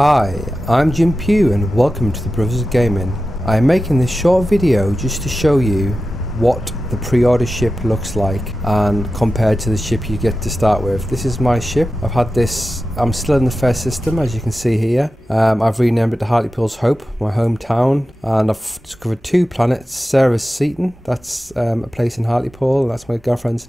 Hi, I'm Jim Pugh and welcome to the Brothers of Gaming. I am making this short video just to show you what the pre-order ship looks like and compared to the ship you get to start with. This is my ship. I've had this, I'm still in the fair system as you can see here. Um, I've renamed it to Hartlepool's Hope, my hometown, and I've discovered two planets, Sarah's Seaton, that's um, a place in Hartlepool, that's my girlfriend's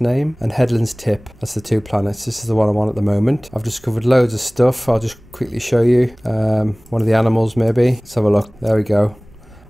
name, and Headland's Tip, that's the two planets. This is the one I'm on at the moment. I've discovered loads of stuff, I'll just quickly show you. Um, one of the animals maybe, let's have a look, there we go.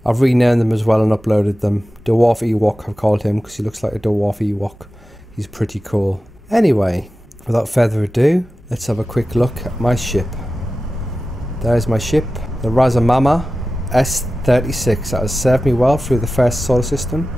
I've renamed them as well and uploaded them. Dwarf Ewok I've called him because he looks like a Dwarf Ewok. He's pretty cool. Anyway, without further ado, let's have a quick look at my ship. There's my ship, the Razamama S36 that has served me well through the first solar system.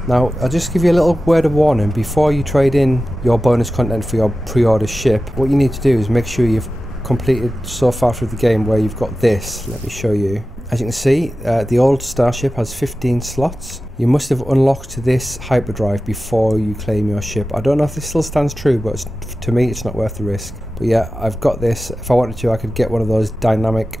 Now, I'll just give you a little word of warning. Before you trade in your bonus content for your pre-order ship, what you need to do is make sure you've completed so far through the game where you've got this. Let me show you. As you can see, uh, the old Starship has 15 slots. You must have unlocked this hyperdrive before you claim your ship. I don't know if this still stands true, but to me it's not worth the risk. But yeah, I've got this. If I wanted to, I could get one of those dynamic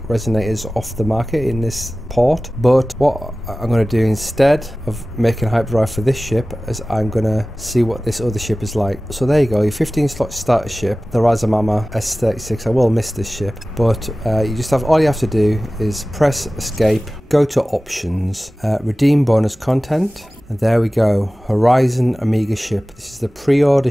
resonators off the market in this port. But what I'm going to do instead of making hyperdrive for this ship is I'm going to see what this other ship is like. So there you go, your 15 slot starter ship, the Razamama S36. I will miss this ship, but uh, you just have all you have to do is press escape, go to options, uh, redeem bonus content, and there we go, Horizon Omega ship. This is the pre-order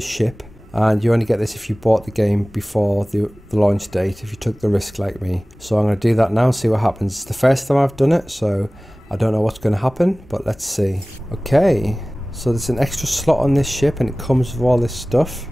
ship. And you only get this if you bought the game before the, the, launch date if you took the risk like me. So I'm going to do that now and see what happens. It's the first time I've done it so I don't know what's going to happen but let's see. Okay. So there's an extra slot on this ship and it comes with all this stuff.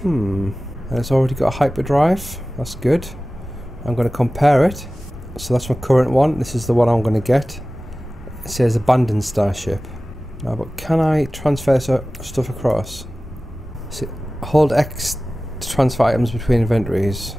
Hmm. And it's already got a hyperdrive. That's good. I'm going to compare it. So that's my current one. This is the one I'm going to get it says abandoned starship now but can I transfer stuff across see hold X to transfer items between inventories.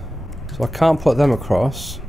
So I can't put them across.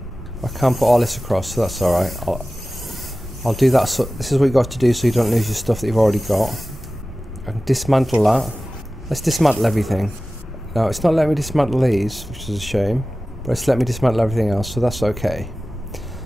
I can't put all this across, so that's alright. I'll, I'll do that. So this is what you got to do so you don't lose your stuff that you've already got. I can dismantle that. Let's dismantle everything. Now, it's not letting me dismantle these, which is a shame. But it's let me dismantle everything else, so that's okay.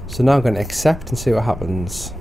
So now I'm going to accept and see what happens.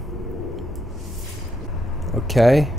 Okay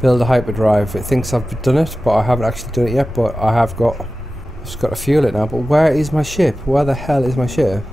build a hyperdrive. It thinks I've done it, but I haven't actually done it yet, but I have got... I've just got to fuel it now, but where is my ship? Where the hell is my ship?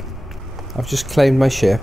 I've just claimed my ship.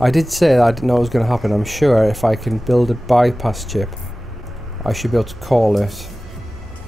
I did say I didn't know what was going to happen. I'm sure if I can build a bypass chip, I should be able to call it.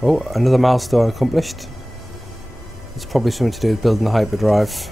Oh, another milestone accomplished. It's probably something to do with building the hyperdrive.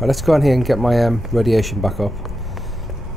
Right, let's go on here and get my um, radiation back up.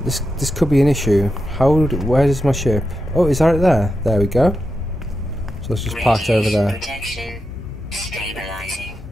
This this could be an issue. How? Where is my ship? Oh, is that right there? There we go. So let's just park over there.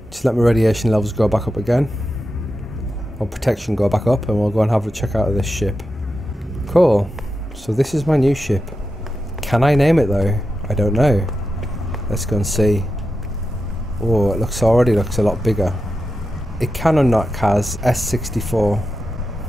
Just let my radiation levels go back up again. Or protection go back up and we'll go and have a check out of this ship. Cool. So this is my new ship. Can I name it though? I don't know. Let's go and see. Oh, it looks already looks a lot bigger. It can unlock has S64.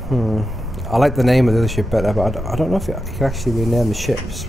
Hmm. I like the name of the other ship better, but I don't, I don't know if it, I can actually rename the ships.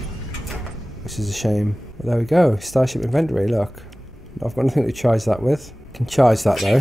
Which is a shame. But there we go. Starship inventory, look. I've got nothing to charge that with. Can charge that though.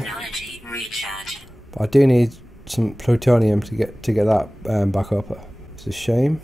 But I do need some plutonium to get to get that um, back up. It's a shame.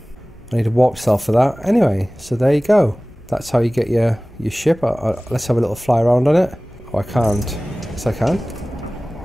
I need a warp cell for that. Anyway, so there you go. That's how you get your, your ship. I, I, let's have a little fly around on it. Oh, I can't. Yes, I can.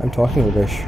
I'm talking rubbish.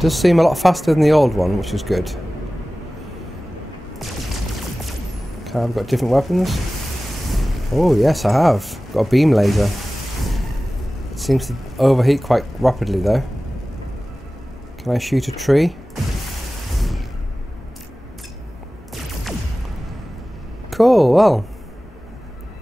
Does seem a lot faster than the old one, which is good. Okay, I've got different weapons. Oh, yes, I have. Got a beam laser. It seems to overheat quite rapidly, though. Can I shoot a tree? Cool, well.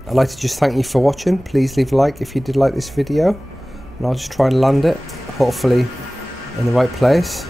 I'd like to just thank you for watching. Please leave a like if you did like this video. And I'll just try and land it. Hopefully in the right place.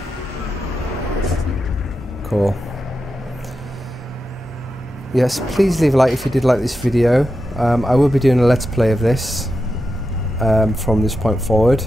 Cool. Yes, please leave a like if you did like this video. Um, I will be doing a let's play of this um, from this point forward.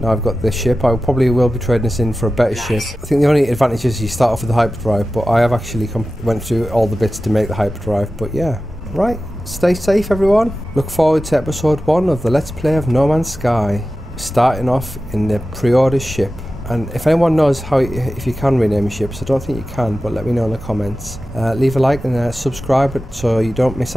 Now I've got this ship, I probably will be trading this in for a better ship. I think the only advantage is you start off with the hyperdrive, but I have actually went through all the bits to make the hyperdrive. But yeah, right. stay safe everyone. Look forward to episode 1 of the Let's Play of No Man's Sky. Starting off in the pre-order ship. And if anyone knows how if you can rename ships, I don't think you can, but let me know in the comments. Uh, leave a like and uh, subscribe so you don't miss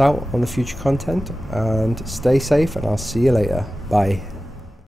out on the future content. And stay safe, and I'll see you later. Bye.